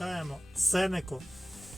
Читаємо Сенеку,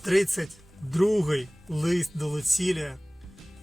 32-й лист до Луцілія,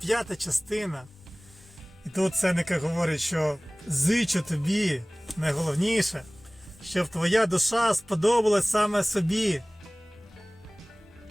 п'ята частина. І тут Сенека говорить, що зичу тобі найголовніше, щоб твоя душа сподобалась саме собі.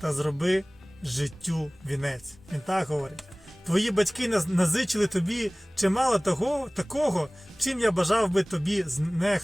Та зроби життю вінець. Він так говорить. Твої батьки назичили тобі чимало того, такого, чим я бажав би тобі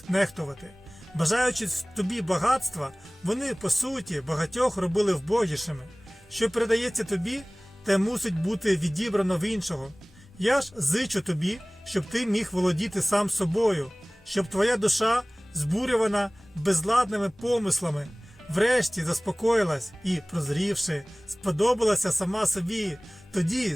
нехтувати. Бажаючи тобі багатства, вони, по суті, багатьох робили вбогішими. Що передається тобі, те мусить бути відібрано в іншого. Я ж зичу тобі, щоб ти міг володіти сам собою, щоб твоя душа, збурювана безладними помислами, врешті заспокоїлась і, прозрівши, сподобалася сама собі, тоді,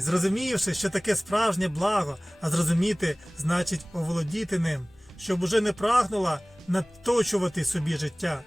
зрозумівши, що таке справжнє благо, а зрозуміти значить оволодіти ним, щоб уже не прагнула наточувати собі життя.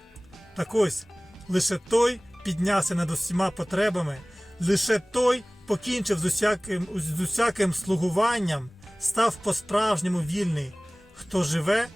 Так ось, лише той піднявся над усіма потребами, лише той покінчив з усяким, з усяким слугуванням, став по-справжньому вільний, хто живе,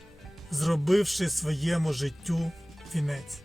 зробивши своєму життю вінець.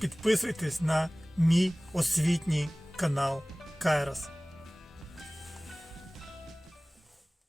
Підписуйтесь на мій освітній канал Кайрос.